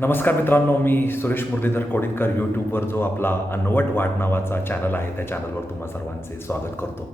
नमस्कार मित्रांनो मी सुरेश मुरलीधर कोडितकर यूट्यूबवर जो आपला अनवट वाट नावाचा चॅनल आहे त्या चॅनलवर तुम्हा सर्वांचे स्वागत करतो.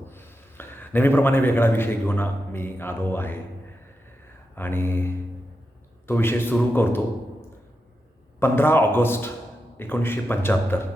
नेहमीप्रमाणे वेगळा विषय घेऊन मी आलो आहे आणि तो विषय सुरू करतो. पंधरा ऑगस्ट एकोणीसशे पंच्याहत्तर.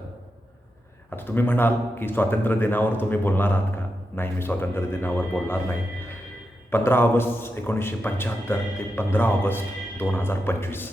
आता तुम्ही म्हणाल की स्वातंत्र्य दिनावर तुम्ही बोलणार आहात का? नाही मी स्वातंत्र्य दिनावर बोलणार नाही. पंधरा ऑगस्ट एकोणीसशे पंच्याहत्तर ते पंधरा ऑगस्ट दोन हजार पंचवीस.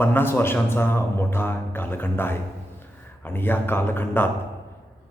पन्नास वर्षांचा मोठा कालखंड आहे. आणि या कालखंडात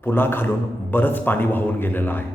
पुलाखालून बरंच पाणी वाहून गेलेलं आहे.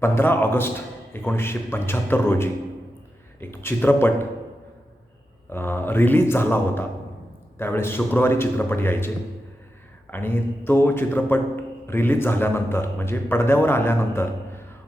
पंधरा ऑगस्ट एकोणीसशे पंच्याहत्तर रोजी एक चित्रपट रिलीज झाला होता. त्यावेळेस शुक्रवारी चित्रपट यायचे. आणि तो चित्रपट रिलीज झाल्यानंतर म्हणजे पडद्यावर आल्यानंतर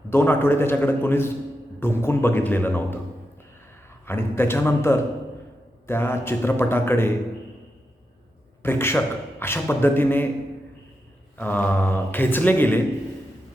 दोन आठवडे त्याच्याकडे कोणीच ढुंकून बघितलेलं नव्हतं. आणि त्याच्यानंतर त्या चित्रपटाकडे प्रेक्षक अशा पद्धतीने खेचले गेले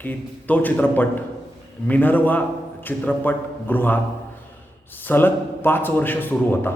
की तो चित्रपट मिनर्वा चित्रपटगृहात सलग पाच वर्ष सुरू होता.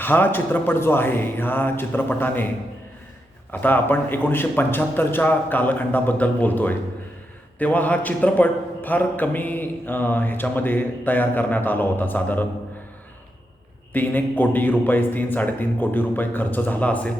हा चित्रपट जो आहे ह्या चित्रपटाने आता आपण एकोणीसशे पंच्याहत्तरच्या कालखंडाबद्दल बोलतोय. तेव्हा हा चित्रपट फार कमी ह्याच्यामध्ये तयार करण्यात आला होता साधारण तीन एक कोटी रुपये तीन साडेतीन कोटी रुपये खर्च झाला असेल.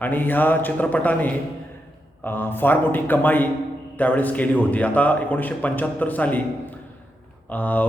आणि ह्या चित्रपटाने फार मोठी कमाई त्यावेळेस केली होती. आता एकोणीसशे पंच्याहत्तर साली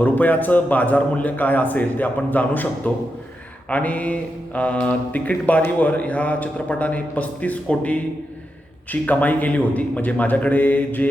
रुपयाचं बाजारमूल्य काय असेल ते आपण जाणू शकतो. आणि तिकीट बारीवर ह्या चित्रपटाने पस्तीस कोटीची कमाई केली होती. म्हणजे माझ्याकडे जे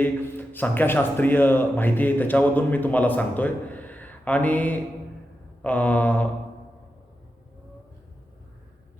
संख्याशास्त्रीय माहिती आहे त्याच्यामधून मी तुम्हाला सांगतो आहे आणि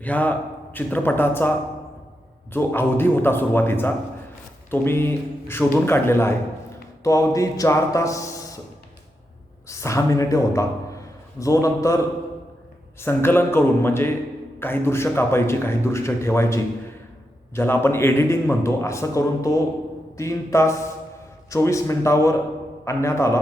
ह्या चित्रपटाचा जो अवधी होता सुरुवातीचा तो मी शोधून काढलेला आहे. तो अवधी चार तास सहा मिनिटे होता. जो नंतर संकलन करून म्हणजे काही दृश्य कापायची काही दृश्य ठेवायची ज्याला आपण एडिटिंग म्हणतो असं करून तो तीन तास चोवीस मिनिटावर आणण्यात आला.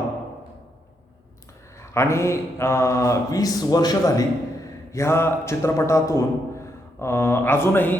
आणि वीस वर्ष झाली ह्या चित्रपटातून अजूनही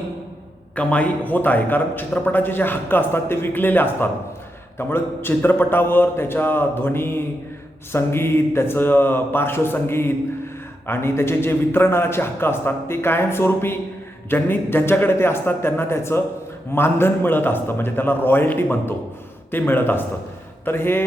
कमाई होत आहे. कारण चित्रपटाचे जे हक्क असतात ते विकलेले असतात. त्यामुळे चित्रपटावर त्याच्या ध्वनी संगीत त्याचं पार्श्वसंगीत आणि त्याचे जे वितरणाचे हक्क असतात ते कायमस्वरूपी ज्यांनी ज्यांच्याकडे ते असतात त्यांना त्याचं मानधन मिळत असतं. म्हणजे त्याला रॉयल्टी म्हणतो. ते मिळत असतं. तर हे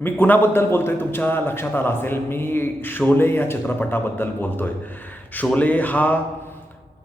मी कुणाबद्दल बोलतोय तुमच्या लक्षात आलं असेल? मी शोले या चित्रपटाबद्दल बोलतोय. शोले हा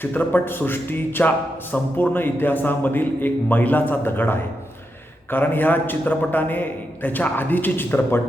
चित्रपटसृष्टीच्या संपूर्ण इतिहासामधील एक मैलाचा दगड आहे. कारण ह्या चित्रपटाने त्याच्या आधीचे चित्रपट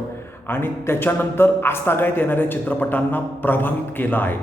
आणि त्याच्यानंतर आजतागायत येणाऱ्या चित्रपटांना प्रभावित केला आहे.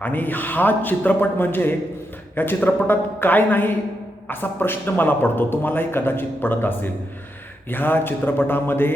आणि हा चित्रपट म्हणजे या चित्रपटात काय नाही असा प्रश्न मला पडतो. तुम्हालाही कदाचित पडत असेल. ह्या चित्रपटामध्ये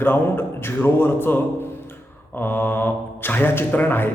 ग्राउंड झिरोवरचं छायाचित्रण आहे.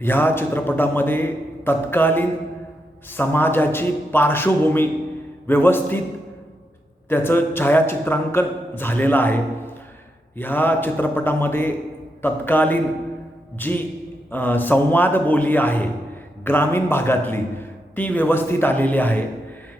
ह्या चित्रपटामध्ये तत्कालीन समाजाची पार्श्वभूमी व्यवस्थित त्याचं छायाचित्रांकन झालेलं आहे. ह्या चित्रपटामध्ये तत्कालीन जी संवाद बोली आहे ग्रामीण भागातली ती व्यवस्थित आलेली आहे.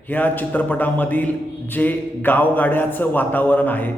ह्या चित्रपटामधील जे गावगाड्याचं वातावरण आहे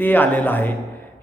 ते आलेलं आहे.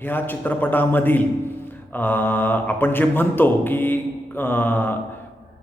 ह्या चित्रपटामधील आपण जे म्हणतो की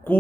कु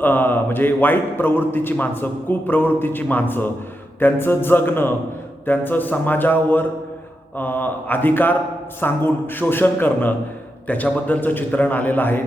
म्हणजे वाईट प्रवृत्तीची माणसं कुप्रवृत्तीची माणसं त्यांचं जगणं त्यांचं समाजावर अधिकार सांगून शोषण करणं त्याच्याबद्दलचं चित्रण आलेलं आहे.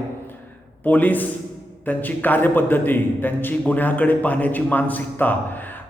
पोलीस त्यांची कार्यपद्धती त्यांची गुन्ह्याकडे पाहण्याची मानसिकता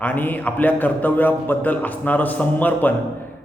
आणि आपल्या कर्तव्याबद्दल असणारं समर्पण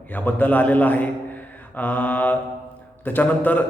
ह्याबद्दल आलेलं आहे. त्याच्यानंतर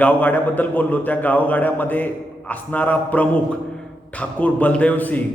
गावगाड्याबद्दल बोललो. त्या गावगाड्यामध्ये असणारा प्रमुख ठाकूर बलदेव सिंग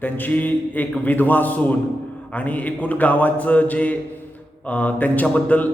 त्यांची एक विधवा सून आणि एकूण गावाचं जे त्यांच्याबद्दल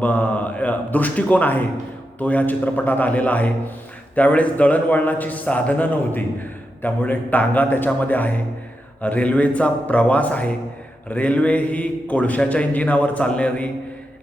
ब- दृष्टिकोन आहे तो या चित्रपटात आलेला आहे. त्यावेळेस दळणवळणाची साधनं नव्हती. त्यामुळे टांगा त्याच्यामध्ये आहे. रेल्वेचा प्रवास आहे. रेल्वे ही कोळशाच्या इंजिनावर चालणारी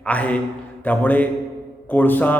आहे. त्यामुळे कोळसा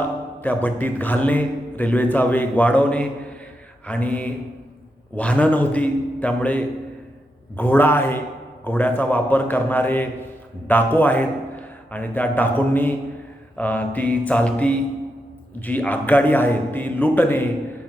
त्या भट्टीत घालणे रेल्वेचा वेग वाढवणे आणि वाहनं नव्हती. त्यामुळे घोडा आहे. घोड्याचा वापर करणारे डाकू आहेत आणि त्या डाकूंनी ती चालती जी आगगाडी आहे ती लुटणे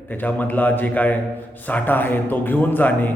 त्याच्यामधला जे काय साठा आहे तो घेऊन जाणे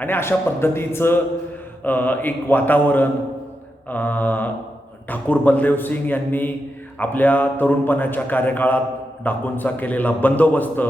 आणि अशा पद्धतीचं एक वातावरण ठाकूर बलदेव सिंग यांनी आपल्या तरुणपणाच्या कार्यकाळात डाकूंचा केलेला बंदोबस्त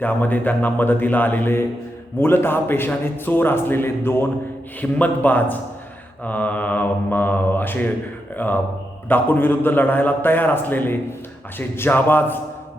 त्यामध्ये त्यांना मदतीला आलेले मूलतः पेशाने चोर असलेले दोन हिम्मतबाज असे डाकूंविरुद्ध लढायला तयार असलेले असे जाबाज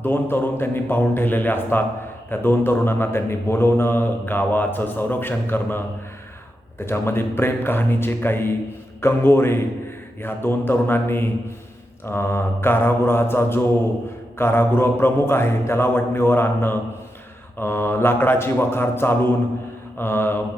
दोन तरुण त्यांनी पाहून ठेवलेले असतात. त्या दोन तरुणांना त्यांनी बोलवणं गावाचं संरक्षण करणं त्याच्यामध्ये प्रेम कहाणीचे काही कंगोरे ह्या दोन तरुणांनी कारागृहाचा जो कारागृह प्रमुख आहे त्याला वटणीवर आणणं लाकडाची वखार चालून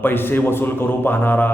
पैसे वसूल करू पाहणारा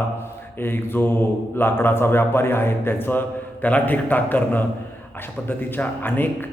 एक जो लाकडाचा व्यापारी आहे त्याचं त्याला ठीकठाक करणं अशा पद्धतीच्या अनेक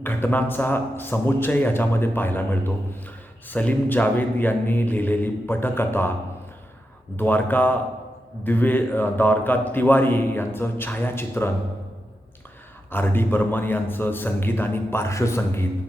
घटनांचा समुच्चय याच्यामध्ये पाहायला मिळतो. सलीम जावेद यांनी लिहिलेली पटकथा द्वारका दिवे द्वारका तिवारी यांचं छायाचित्रण आर डी बर्मन यांचं संगीत आणि पार्श्वसंगीत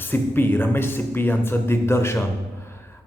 सिप्पी रमेश सिप्पी यांचं दिग्दर्शन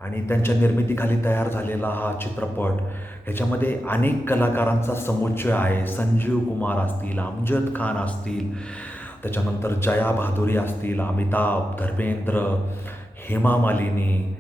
आणि त्यांच्या निर्मितीखाली तयार झालेला हा चित्रपट ह्याच्यामध्ये अनेक कलाकारांचा समुच्चय आहे. संजीव कुमार असतील अमजद खान असतील त्याच्यानंतर जया भादुरी असतील अमिताभ धर्मेंद्र हेमा मालिनी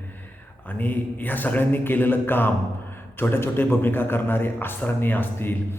आणि ह्या सगळ्यांनी केलेलं काम छोट्या छोट्या भूमिका करणारे असरानी असतील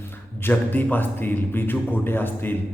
जगदीप असतील बिजू खोटे असतील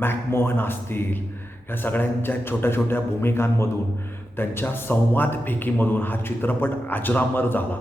मॅकमोहन असतील ह्या सगळ्यांच्या छोट्या छोट्या भूमिकांमधून त्यांच्या संवाद फेकीमधून हा चित्रपट अजरामर झाला.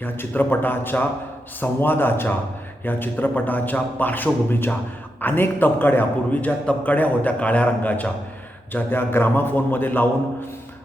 ह्या चित्रपटाच्या संवादाच्या या चित्रपटाच्या पार्श्वभूमीच्या अनेक तबकड्या पूर्वी ज्या तबकड्या होत्या काळ्या रंगाच्या ज्या त्या ग्रामाफोनमध्ये लावून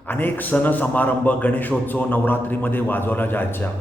अनेक सण समारंभ गणेशोत्सव नवरात्रीमध्ये वाजवल्या जायच्या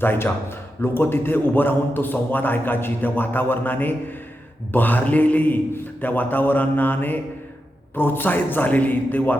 जायच्या. लोक तिथे उभं राहून तो संवाद ऐकायची त्या वातावरणाने बहारलेली त्या वातावरणाने प्रोत्साहित झालेली ते वा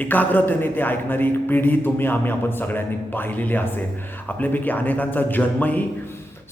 एकाग्रतेने ते ऐकणारी एक पिढी तुम्ही आम्ही आपण सगळ्यांनी पाहिलेली असेल. आपल्यापैकी अनेकांचा जन्मही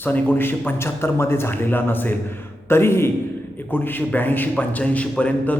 सन एकोणीसशे पंच्याहत्तरमध्ये झालेला नसेल. तरीही एकोणीसशे ब्याऐंशी पंच्याऐंशीपर्यंत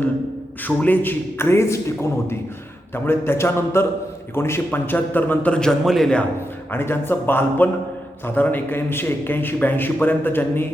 शोलेची क्रेज टिकून होती. त्यामुळे त्याच्यानंतर एकोणीसशे पंच्याहत्तर नंतर जन्मलेल्या आणि ज्यांचं बालपण साधारण एक्याऐंशी एक्क्याऐंशी ब्याऐंशीपर्यंत ज्यांनी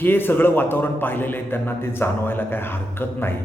हे सगळं वातावरण पाहिलेलं आहे त्यांना ते जाणवायला काय हरकत नाही.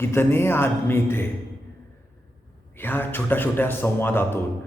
कितने आदमी थे? ह्या छोट्या छोट्या संवादातून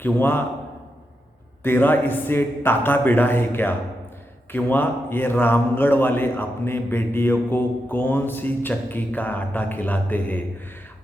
किंवा तेरा इससे टाका बेड़ा है क्या? किंवा ये रामगढ़ वाले अपने बेटियों को कौन सी चक्की का आटा खिलाते हैं?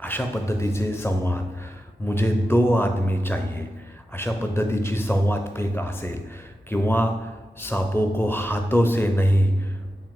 अशा पद्धतीचे संवाद मुझे दो आदमी चाहिए। अशा पद्धतीची संवाद फेक असेल किंवा सापों को हाथों से नहीं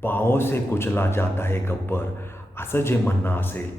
पाओ से कुचला जाता है गब्बर असं जे म्हणणं असेल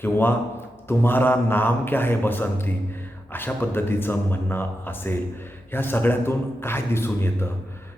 किंवा तुम्हारा नाम क्या है बसंती? अशा पद्धतीचं म्हणणं असेल. ह्या सगळ्यातून काय दिसून येतं?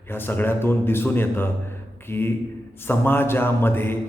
ह्या सगळ्यातून दिसून येतं की समाजामध्ये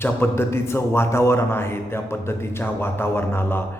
ज्या पद्धतीचं वातावरण आहे त्या पद्धतीच्या वातावरणाला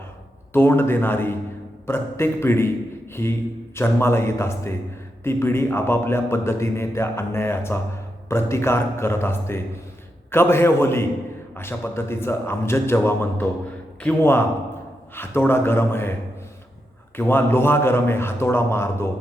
तोंड देणारी प्रत्येक पिढी ही जन्माला येत असते. ती पिढी आपापल्या पद्धतीने त्या अन्यायाचा प्रतिकार करत असते. कब हे होली? अशा पद्धतीचं आमजद जेव्हा म्हणतो किंवा हातोडा गरम है किंवा लोहा गरम आहे हातोडा मार दो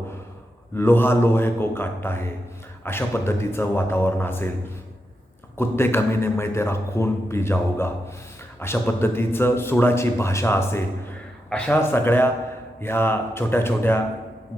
लोहा लोहे को काटता है अशा पद्धतीचं वातावरण असेल. कुत्ते कमीने मैं तेरा खून पी जाऊगा. अशा पद्धतीचं सुडाची भाषा असेल. अशा सगळ्या ह्या छोट्या छोट्या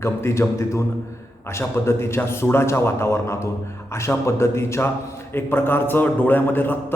गमती जमतीतून अशा पद्धतीच्या सुडाच्या वातावरणातून अशा पद्धतीच्या एक प्रकारचं डोळ्यामध्ये रक्त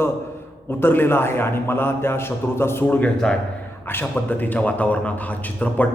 उतरलेला आहे आणि मला त्या शत्रूचा सूड घ्यायचा आहे. अशा पद्धतीच्या वातावरणात हा चित्रपट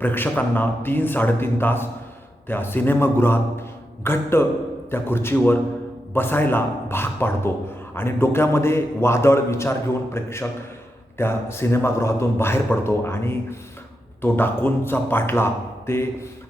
प्रेक्षकांना तीन साडेतीन तास त्या सिनेमागृहात घट्ट त्या खुर्चीवर बसायला भाग पाडतो आणि डोक्यामध्ये वादळ विचार घेऊन प्रेक्षक त्या सिनेमागृहातून बाहेर पडतो आणि तो डाकूंचा पाटला ते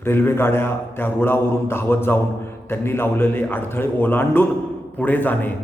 रेल्वेगाड्या त्या रुळावरून धावत जाऊन त्यांनी लावलेले अडथळे ओलांडून पुढे जाणे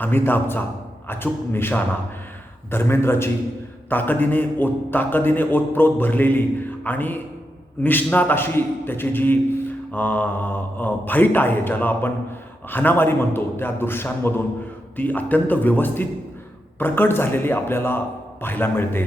अमिताभचा अचूक निशाणा. धर्मेंद्राची ताकदीने ओ ताकदीने ओतप्रोत भरलेली आणि निष्णात अशी त्याची जी फाईट आहे ज्याला आपण हाणामारी म्हणतो त्या दृश्यांमधून ती अत्यंत व्यवस्थित प्रकट झालेली आपल्याला पाहायला मिळते.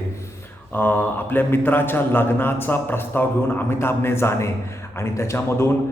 आपल्या मित्राच्या लग्नाचा प्रस्ताव घेऊन अमिताभने जाणे आणि त्याच्यामधून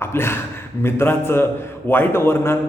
आपल्या मित्राचं वाईट वर्णन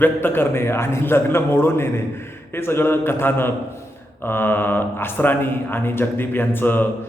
व्यक्त करणे आणि लग्न मोडून येणे. हे सगळं कथानक आसरानी आणि जगदीप यांचं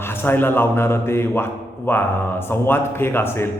हसायला लावणारं ते वा वा संवाद फेक असेल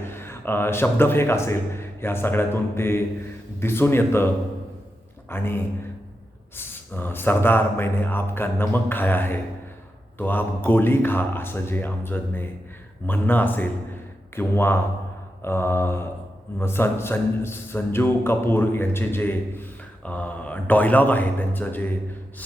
शब्दफेक असेल ह्या सगळ्यातून ते दिसून येतं. आणि स- सरदार मैने आपका नमक खाया है तो आप गोली खा असं जे आमजदने म्हणणं असेल किंवा सं सं संजू कपूर यांचे जे डॉयलॉग आहे त्यांचं जे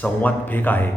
संवाद फेक आहे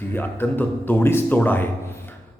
ती अत्यंत तोडीस तोड आहे.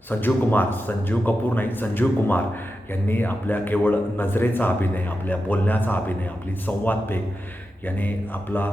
संजीव कुमार संजीव कपूर नाही संजीव कुमार यांनी आपल्या केवळ नजरेचा अभिनय आपल्या बोलण्याचा अभिनय आपली संवाद फेक याने आपला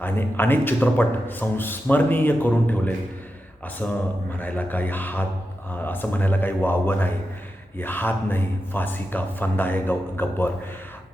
आणि अनेक चित्रपट संस्मरणीय करून ठेवले. असं म्हणायला काही हात असं म्हणायला काही वावं नाही. ये हात नाही फासी का फंदा आहे ग गब्बर.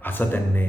असं त्यांनी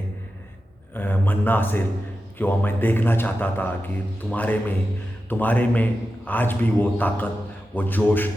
म्हणणं असेल किंवा मैं देखना चाहता था कि तुम्हारे में तुम्हारे में आज भी वो ताकत वो जोश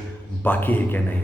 बाकी है की नाही?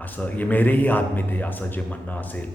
असं ये मेरे ही आदमी ते असं जे म्हणणं असेल.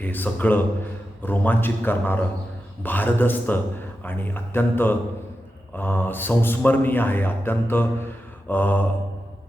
हे सगळं रोमांचित करणारं भारदस्त आणि अत्यंत संस्मरणीय आहे. अत्यंत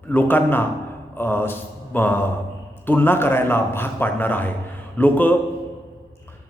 लोकांना तुलना करायला भाग पाडणारं आहे. लोक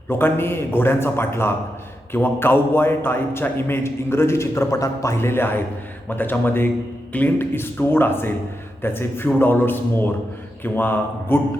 लोकांनी घोड्यांचा पाठलाग किंवा काउबॉय टाईपच्या इमेज इंग्रजी चित्रपटात पाहिलेल्या आहेत. मग त्याच्यामध्ये क्लिंट इस्टूड असेल त्याचे फ्यू डॉलर्स मोर किंवा good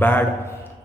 bad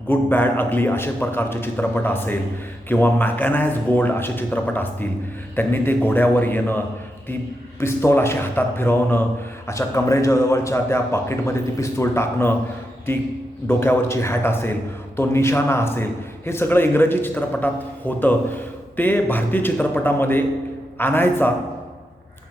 good bad ugly असे प्रकारचे चित्रपट असेल किंवा मॅकॅनाइज गोल्ड असे चित्रपट असतील त्यांनी ते घोड्यावर येणं ती पिस्तॉल अशी हातात फिरवणं अशा कमरेजवळच्या त्या पॉकेटमध्ये ती पिस्तूल टाकणं ती डोक्यावरची हॅट असेल तो निशाणा असेल हे सगळं इंग्रजी चित्रपटात होतं. ते भारतीय चित्रपटामध्ये आणायचा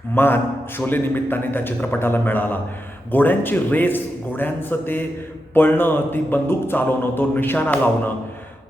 मान शोले निमित्ताने त्या चित्रपटाला मिळाला. घोड्यांची रेस घोड्यांचं ते पळणं ती बंदूक चालवणं तो निशाणा लावणं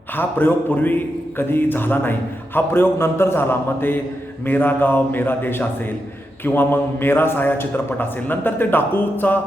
हा प्रयोग पूर्वी कधी झाला नाही. हा प्रयोग नंतर झाला. मग ते मेरा गाव मेरा देश असेल किंवा मग मेरा साया चित्रपट असेल. नंतर ते डाकूचा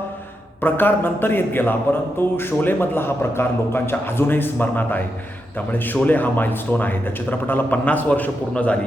प्रकार नंतर येत गेला परंतु शोलेमधला हा प्रकार लोकांच्या अजूनही स्मरणात आहे. त्यामुळे शोले हा माइलस्टोन आहे. त्या चित्रपटाला पन्नास वर्ष पूर्ण झाली.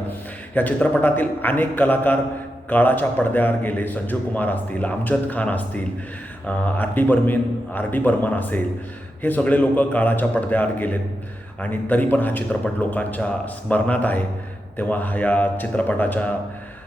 या चित्रपटातील अनेक कलाकार काळाच्या पडद्यावर गेले. संजीव कुमार असतील अमजद खान असतील R D Burman R D Burman असेल. हे सगळे लोक काळाच्या पडद्यावर गेलेत. आणि तरी पण हा चित्रपट लोकांच्या स्मरणात आहे. तेव्हा हा या चित्रपटाच्या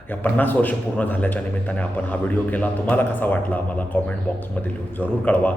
या पन्नास वर्ष पूर्ण झाल्याच्या निमित्ताने आपण हा व्हिडिओ केला. तुम्हाला कसा वाटला? मला कॉमेंट बॉक्समध्ये लिहून जरूर कळवा.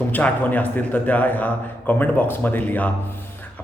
तुमच्या आठवणी असतील तर त्या ह्या कॉमेंट बॉक्समध्ये लिहा.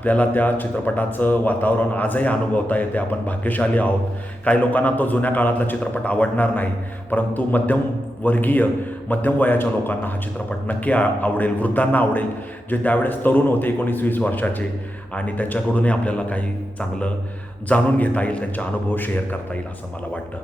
आपल्याला त्या चित्रपटाचं वातावरण आजही अनुभवता येते. आपण भाग्यशाली आहोत. काही लोकांना तो जुन्या काळातला चित्रपट आवडणार नाही. परंतु मध्यमवर्गीय मध्यम वयाच्या लोकांना हा चित्रपट नक्की आवडेल वृद्धांना आवडेल जे त्यावेळेस तरुण होते एकोणीस वीस वर्षाचे. आणि त्यांच्याकडूनही आपल्याला काही चांगलं जाणून घेता येईल त्यांचे अनुभव शेअर करता येईल असं मला वाटतं.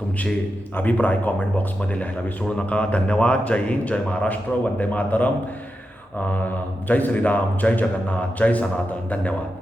तुमचे अभिप्राय कॉमेंट बॉक्समध्ये लिहायला विसरू नका. धन्यवाद. जय हिंद. जय महाराष्ट्र. वंदे मातरम. जय श्रीराम जय जगन्नाथ जय सनातन धन्यवाद